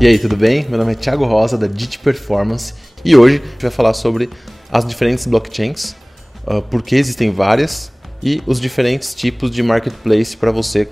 E aí, tudo bem? Meu nome é Thiago Rosa, da DIT Performance, e hoje a gente vai falar sobre as diferentes blockchains, uh, por que existem várias e os diferentes tipos de marketplace para você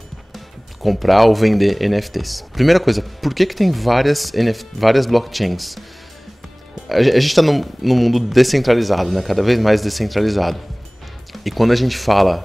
comprar ou vender NFTs. Primeira coisa, por que, que tem várias, NF várias blockchains? A gente está num, num mundo descentralizado, né? cada vez mais descentralizado. E quando a gente fala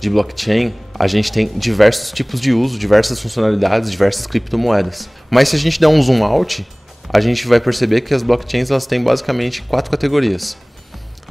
de blockchain, a gente tem diversos tipos de uso, diversas funcionalidades, diversas criptomoedas. Mas se a gente der um zoom out, a gente vai perceber que as blockchains elas têm basicamente quatro categorias.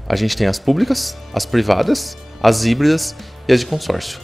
A gente tem as públicas, as privadas, as híbridas e as de consórcio.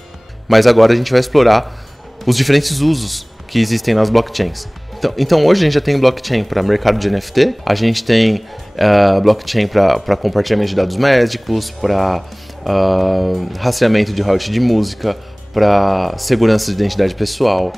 Mas agora a gente vai explorar os diferentes usos que existem nas blockchains. Então, então hoje a gente já tem blockchain para mercado de NFT, a gente tem uh, blockchain para compartilhamento de dados médicos, para uh, rastreamento de royalties de música, para segurança de identidade pessoal,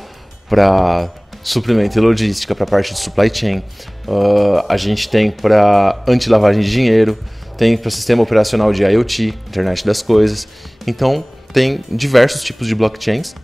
para suprimento e logística, para parte de supply chain. Uh, a gente tem para anti-lavagem de dinheiro, tem para sistema operacional de IoT, internet das coisas. Então, tem diversos tipos de blockchains.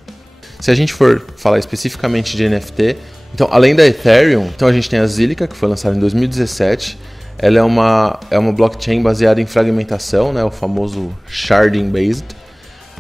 Se a gente for falar especificamente de NFT, então além da Ethereum, então a gente tem a Zilliqa, que foi lançada em 2017 ela é uma, é uma blockchain baseada em fragmentação, né, o famoso sharding based.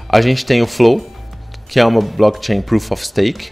A gente tem o Flow, que é uma blockchain proof of stake,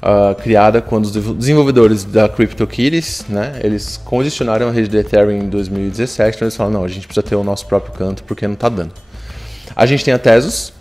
uh, criada quando os desenvolvedores da CryptoKitties, né, eles condicionaram a rede de Ethereum em 2017, então eles falaram, não, a gente precisa ter o nosso próprio canto porque não está dando. A gente tem a Tezos,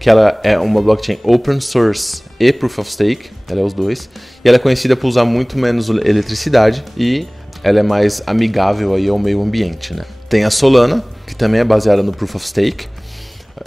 que ela é uma blockchain open source e proof of stake, ela é os dois, e ela é conhecida por usar muito menos eletricidade e ela é mais amigável aí ao meio ambiente, né? Tem a Solana, que também é baseada no Proof of Stake.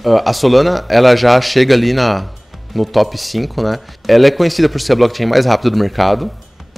Uh, a Solana, ela já chega ali na, no top 5, né? Ela é conhecida por ser a blockchain mais rápida do mercado,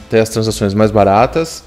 ter as transações mais baratas,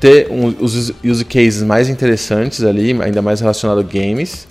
ter um, os use cases mais interessantes ali, ainda mais relacionado a games.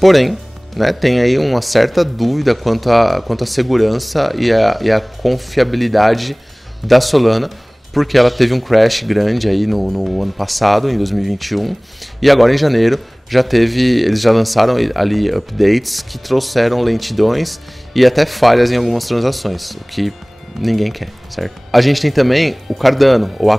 Porém, né, tem aí uma certa dúvida quanto à quanto a segurança e a, e a confiabilidade da Solana, porque ela teve um crash grande aí no, no, ano passado, em 2021, e agora em janeiro já teve, eles já lançaram ali updates que trouxeram lentidões e até falhas em algumas transações, o que ninguém quer, certo? A gente tem também o Cardano, ou a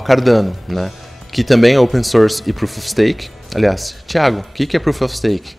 Cardano, né? Que também é open source e proof of stake. Aliás, Thiago, o que é proof of stake?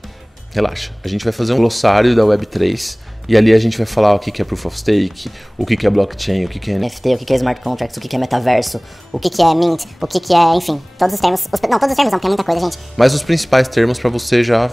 Relaxa, a gente vai fazer um glossário da Web3 e ali a gente vai falar o que é Proof of Stake, o que é blockchain, o que é NFT, o que é Smart Contracts, o que é metaverso, o que é Mint, o que é, enfim, todos os termos. Os, não, todos os termos não, porque é muita coisa, gente. Mas os principais termos para você já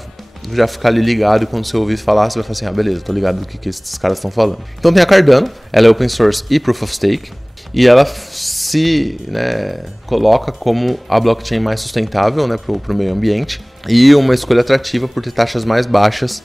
já ficar ali ligado quando você ouvir falar, você vai falar assim, ah, beleza, tô ligado do que, que esses caras estão falando. Então tem a Cardano, ela é open source e proof of stake, e ela se né, coloca como a blockchain mais sustentável né, para o meio ambiente e uma escolha atrativa por ter taxas mais baixas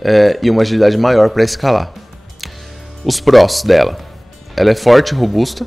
é, e uma agilidade maior para escalar. Os prós dela: ela é forte e robusta,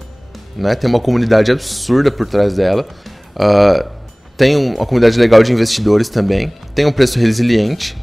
né? tem uma comunidade absurda por trás dela, uh, tem uma comunidade legal de investidores também, tem um preço resiliente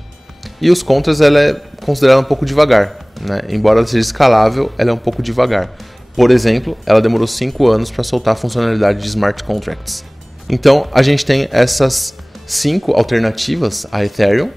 e os contras ela é considerada um pouco devagar. Né? Embora ela seja escalável, ela é um pouco devagar. Por exemplo, ela demorou 5 anos para soltar a funcionalidade de smart contracts. Então, a gente tem essas cinco alternativas a Ethereum,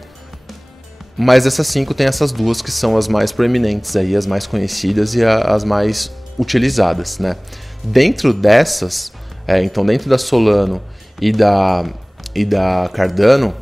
mas essas cinco tem essas duas que são as mais proeminentes aí, as mais conhecidas e a, as mais utilizadas, né? Dentro dessas, é, então dentro da Solano e da, e da Cardano,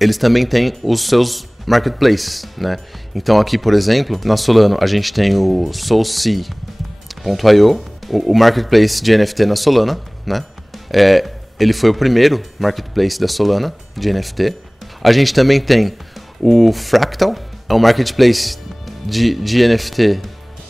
eles também têm os seus marketplaces, né? Então aqui, por exemplo, na Solano a gente tem o SoulSea.io, o, marketplace de NFT na Solana, né? É, ele foi o primeiro marketplace da Solana de NFT. A gente também tem o Fractal é um marketplace de, de NFT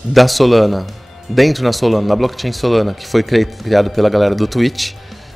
da Solana, dentro na Solana, na blockchain Solana, que foi criado pela galera do Twitch,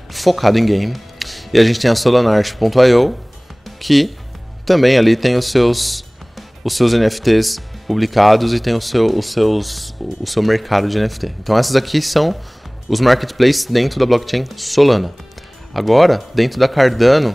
focado em game. E a gente tem a Solanart.io, que também ali tem os seus, os seus NFTs publicados e tem o seu, os seus, o seu mercado de NFT. Então essas aqui são os marketplaces dentro da blockchain Solana. Agora, dentro da Cardano,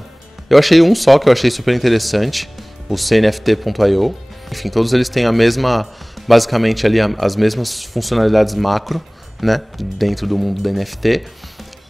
eu achei um só que eu achei super interessante, o CNFT.io. Enfim, todos eles têm a mesma, basicamente ali as mesmas funcionalidades macro, né, dentro do mundo do NFT.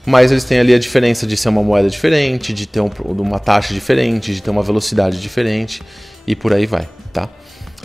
Mas eles têm ali a diferença de ser uma moeda diferente, de ter um, uma taxa diferente, de ter uma velocidade diferente e por aí vai, tá?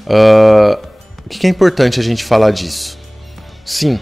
Uh, o que é importante a gente falar disso? Sim,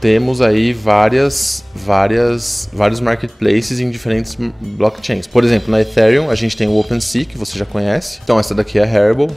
temos aí várias, várias, vários marketplaces em diferentes blockchains. Por exemplo, na Ethereum a gente tem o OpenSea, que você já conhece. Então essa daqui é a Haribo.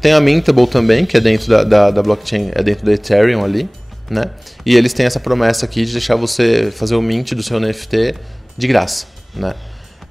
Tem a Mintable também, que é dentro da, da, da blockchain, é dentro da Ethereum ali. Né? E eles têm essa promessa aqui de deixar você fazer o mint do seu NFT de graça. Né?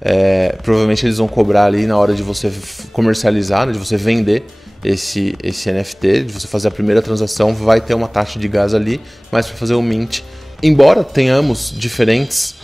É, provavelmente eles vão cobrar ali na hora de você comercializar, né, de você vender esse, esse NFT, de você fazer a primeira transação, vai ter uma taxa de gás ali, mas para fazer o mint, embora tenhamos diferentes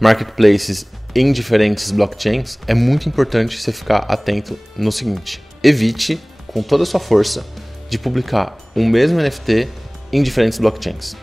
marketplaces em diferentes blockchains, é muito importante você ficar atento no seguinte: evite com toda a sua força de publicar um mesmo NFT em diferentes blockchains.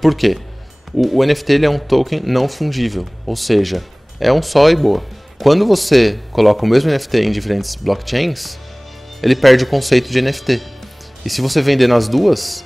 Por quê? O, o NFT ele é um token não fungível, ou seja, é um só e boa. Quando você coloca o mesmo NFT em diferentes blockchains, ele perde o conceito de NFT. E se você vender nas duas,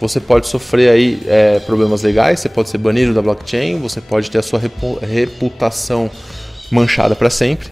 você pode sofrer aí é, problemas legais, você pode ser banido da blockchain, você pode ter a sua reputação manchada para sempre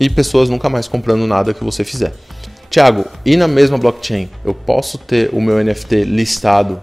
e pessoas nunca mais comprando nada que você fizer. Tiago, e na mesma blockchain eu posso ter o meu NFT listado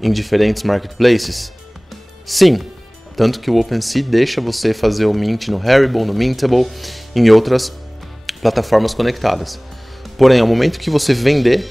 em diferentes marketplaces? Sim, tanto que o OpenSea deixa você fazer o mint no Haribo, no Mintable, em outras plataformas conectadas. Porém, ao momento que você vender,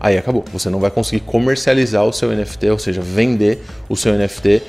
aí acabou. Você não vai conseguir comercializar o seu NFT, ou seja, vender o seu NFT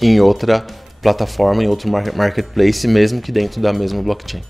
em outra plataforma, em outro marketplace, mesmo que dentro da mesma blockchain.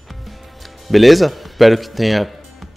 Beleza? Espero que tenha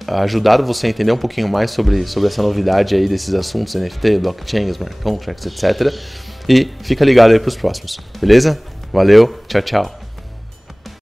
ajudado você a entender um pouquinho mais sobre, sobre essa novidade aí desses assuntos NFT, blockchain, smart contracts, etc. E fica ligado aí para os próximos. Beleza? Valeu, tchau, tchau.